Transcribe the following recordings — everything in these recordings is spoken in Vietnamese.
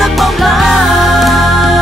giấc mộng lại.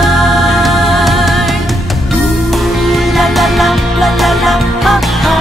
La la la la la la ha ha.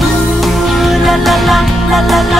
Uh, la la la la la la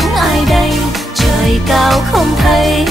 trách ai đây, trời cao không thấy.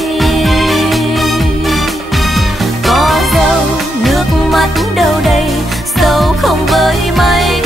Có dâu nước mắt đâu đây, sâu không với mây.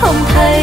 Không thấy.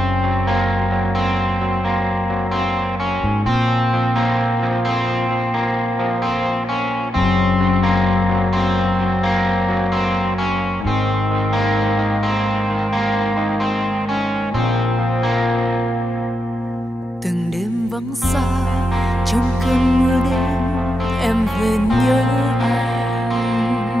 Em về nhớ anh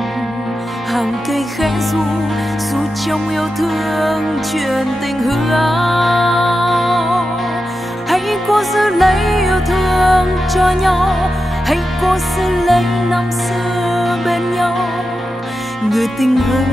hàng cây khẽ ru ru trong yêu thương truyền tình hứa hãy cố giữ lấy yêu thương cho nhau. Hãy cố giữ lấy năm xưa bên nhau. Người tình ơi,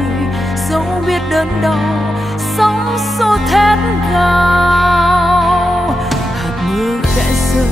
dẫu biết đớn đau, sóng xô thét gào. Hạt mưa khẽ rơi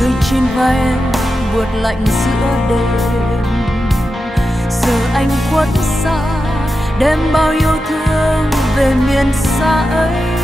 rơi trên vai em buốt lạnh giữa đêm. Giờ anh khuất xa, đem bao yêu thương về miền xa ấy.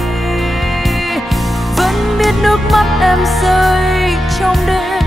Vẫn biết nước mắt em rơi trong đêm,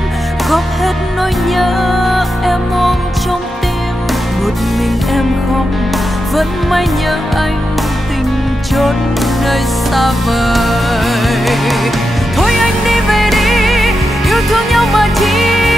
khóc hết nỗi nhớ em ôm trong tim. Một mình em không vẫn may nhớ anh tình chốn nơi xa vời. Thôi anh đi về đi, yêu thương nhau mà chỉ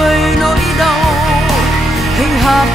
vơi nỗi đau, hình hát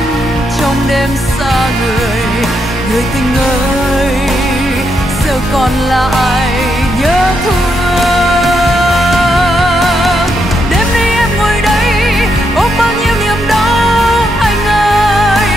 trong đêm xa người. Người tình ơi, giờ còn lại nhớ thương? Đêm nay em ngồi đây, ôm bao nhiêu niềm đau anh ơi?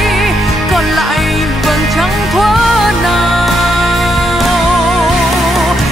Còn lại vầng trăng thuở nào.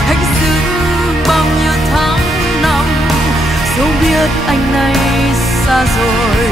Hãy giữ bao nhiêu tháng năm dẫu biết anh này rồi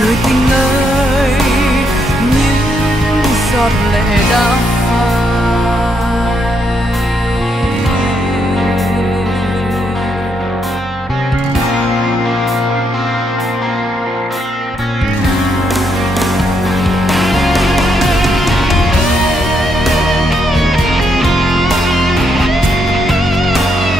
người tình ơi những giọt lệ đã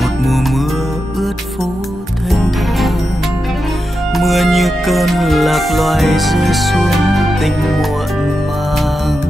một mùa mưa ướt phố thanh thang mưa như cơn lạc loài rơi xuống tình muộn màng.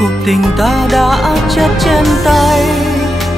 Cuộc tình ta đã chết trên tay,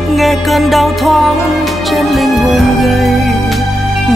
nghe cơn đau thoáng trên linh hồn gầy.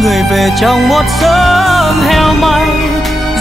Người về trong một sớm heo may,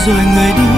rồi người đi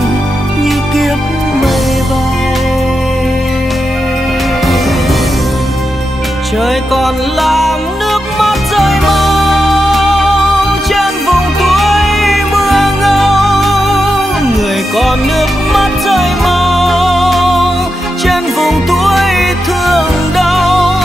trời còn làm nước mắt rơi mau trên vùng tuổi mưa ngâu. Người còn nước mắt rơi mau trên vùng tuổi thương đau.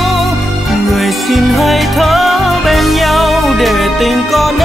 Người xin hãy thở bên nhau để tình còn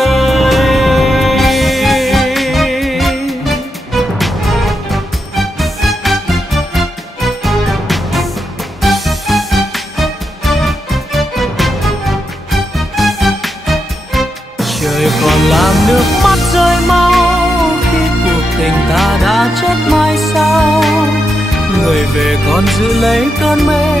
về còn giữ lấy cơn mê,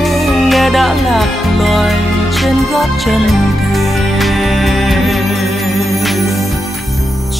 nghe đã lạc loài trên gót chân thề.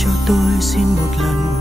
Cho tôi xin một lần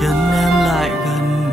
chân em lại gần,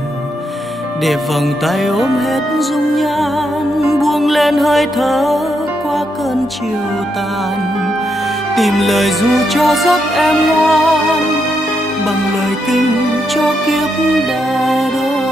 để vòng tay ôm hết dung nhan, buông lên hơi thở qua cơn chiều tàn. Tìm lời ru cho giấc em ngoan, bằng lời kinh cho kiếp đã đôi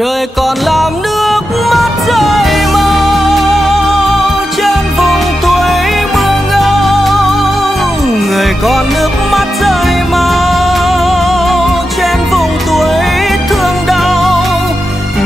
trời còn làm nước mắt rơi mau trên vùng tuổi mưa ngâu người còn nước mắt rơi mau trên vùng tuổi thương đau.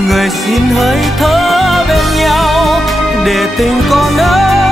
Người xin hơi thở bên nhau để tình còn ơi.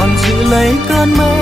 Còn giữ lấy cơn mê,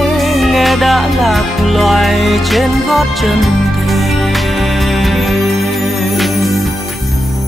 nghe đã lạc loài trên gót chân thề.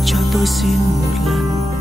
Cho tôi xin một lần,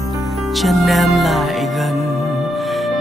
chân em lại gần,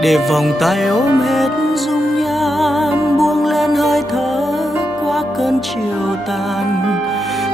để vòng tay ôm hết dung nhan, buông lên hơi thở qua cơn chiều tàn.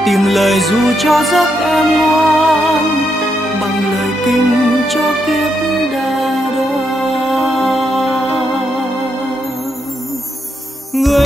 Tìm lời dù cho giấc em ngoan, bằng lời kinh cho kia.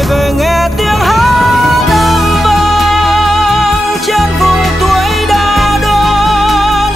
Về nghe tiếng hát âm vang trên vùng tuổi đã đón.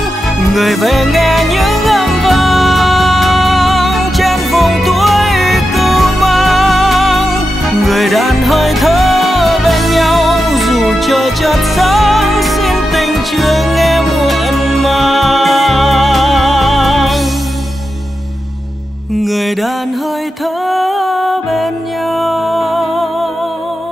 Người về nghe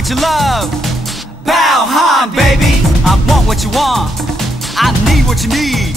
what you love. Bow Han, baby. I want what you want. I need what you need.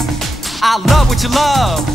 I love what you love.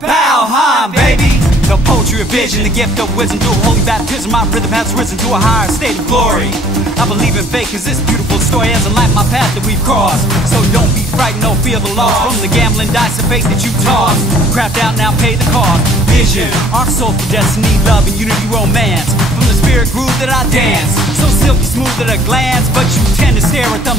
Bow Han, baby. The poetry of vision, the gift of wisdom, through holy baptism, my rhythm has risen to a higher state of glory. I believe in fate, cause this beautiful story hasn't light my path that we've crossed. So don't be frightened, no fear the loss from the gambling dice of fate that you toss. Craft out now, pay the cost. Vision, our soulful destiny, love and unity romance. From the spirit groove that I dance, so silky smooth at a glance, but you tend to stare at the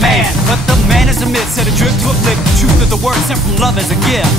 man. But the man is a myth, set adrift to uplift the truth of the word sent from love as a gift.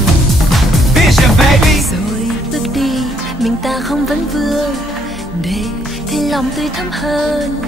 Vision, baby. rồi bước đi mình ta không vấn vương. Để thì lòng tươi thắm hơn.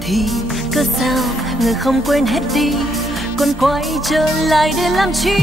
Thì cớ sao người không quên hết đi. Còn quay trở lại để làm chi?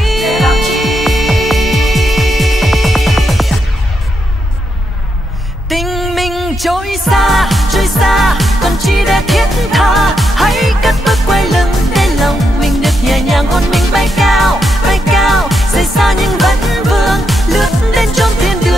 Tình mình trôi xa trôi xa, còn chi để thiết tha? Hãy cất bước quay lưng để lòng mình được nhẹ nhàng hôn mình bay cao bay cao. Rời xa nhưng vẫn vương, lướt đến chốn thiên đường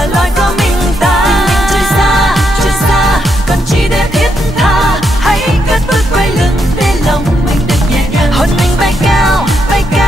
là loài có mình ta. Trôi xa trôi xa, còn chi để thiết tha. Hãy cất bước quay lưng để lòng mình được nhẹ nhàng. Hồn mình bay cao bay cao.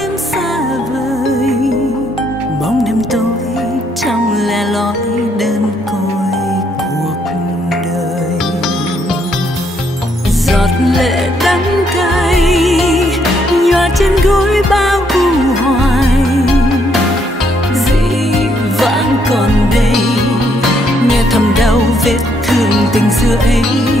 Thương tình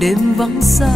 đêm vắng xa,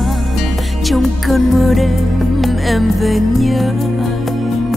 trong cơn mưa đêm em về nhớ anh.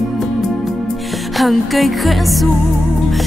Hàng cây khẽ ru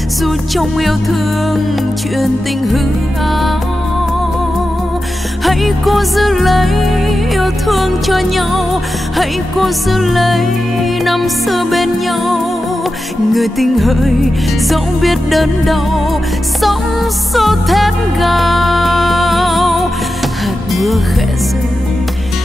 dù trong yêu thương, chuyện tình hư áo hãy cố giữ lấy yêu thương cho nhau, hãy cố giữ lấy năm xưa bên nhau. Người tình hỡi, dẫu biết đớn đau sống số thép gào mưa khẽ rơi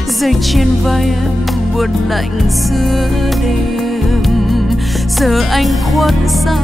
rơi trên vai em buồn lạnh giữa đêm. Giờ anh khuất xa,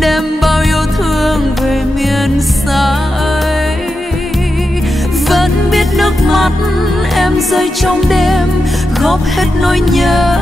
đem bao yêu thương về miền xa ấy vẫn biết nước mắt em rơi trong đêm, góp hết nỗi nhớ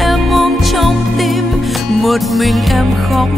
em ôm trong tim. Một mình em khóc,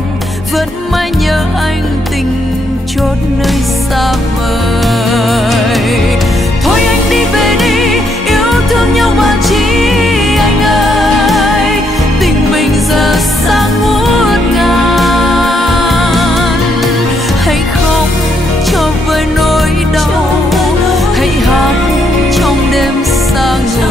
vẫn mãi nhớ anh tình chốt nơi xa vời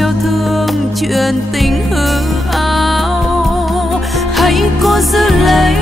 yêu thương chuyện tình hư áo hãy cố giữ lấy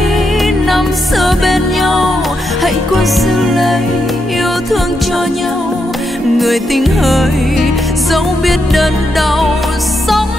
năm xưa bên nhau. Hãy cố giữ lấy yêu thương cho nhau. Người tình hơi dẫu biết đơn đau, sống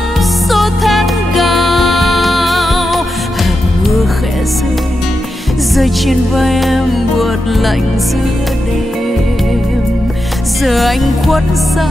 xô thét gào. Hạt mưa khẽ rơi rơi trên vai em buột lạnh giữa đêm. Giờ anh khuất xa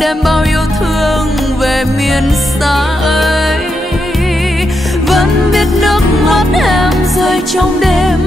đem bao yêu thương về miền xa ấy. Vẫn biết nước mắt em rơi trong đêm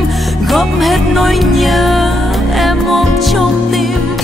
góp hết nỗi nhớ em ôm trong tim.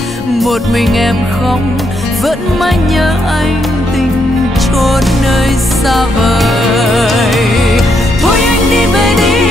Một mình em không, vẫn mãi nhớ anh tình chốn nơi xa vời. Thôi anh đi về đi.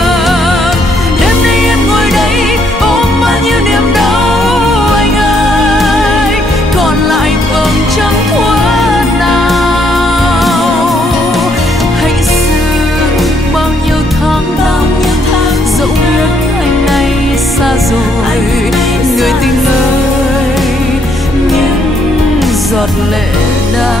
Lệ đã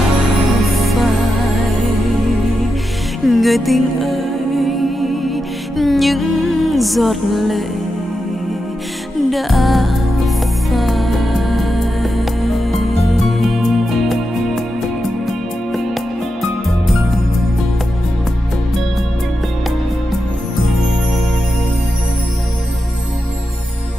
phai. Người tình ơi những giọt lệ đã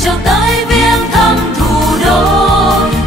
chiều tới viếng thăm thủ đô.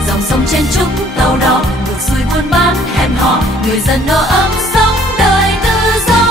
Dòng sông trên chúng tàu đỏ ngược xuôi buôn bán hẹn hò. Người dân nô ấm sống đời tự do.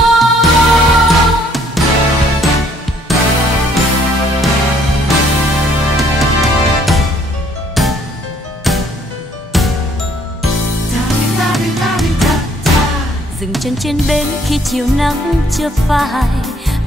Dừng chân trên bến khi chiều nắng chưa phai.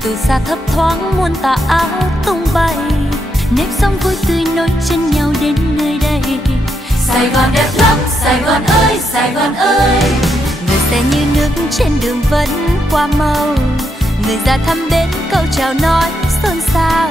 Từ xa thấp thoáng muôn tà áo tung bay nếp sống vui tươi nối chân nhau đến nơi đây. Sài Gòn đẹp lắm, Sài Gòn ơi, Sài Gòn ơi. Người xe như nước trên đường vẫn qua màu người ra thăm bến, câu chào nói xôn xao.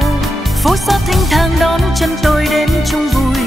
Phố xá thanh thang đón chân tôi đến chung vui.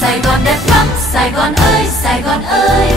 Sài Gòn đẹp lắm, Sài Gòn ơi, Sài Gòn ơi.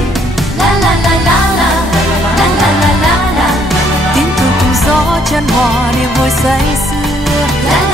La la la la la la la la la la. Tiếng cười cùng gió chân hòa, niềm vui say sưa. La la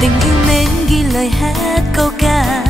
tình yêu mến ghi lời hát câu ca.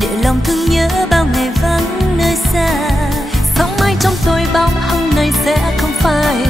Để lòng thương nhớ bao ngày vắng nơi xa. Sáng mai trong tôi bóng hồng này sẽ không phai.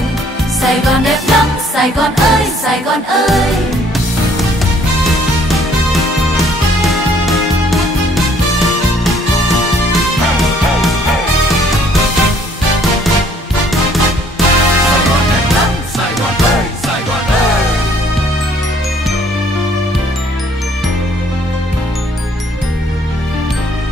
Sài gòn đẹp lắm, sài gòn ơi, sài gòn ơi.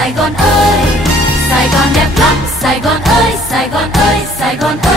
Sài Gòn ơi, Sài Gòn đẹp lắm, Sài Gòn ơi, Sài Gòn ơi, Sài Gòn ơi.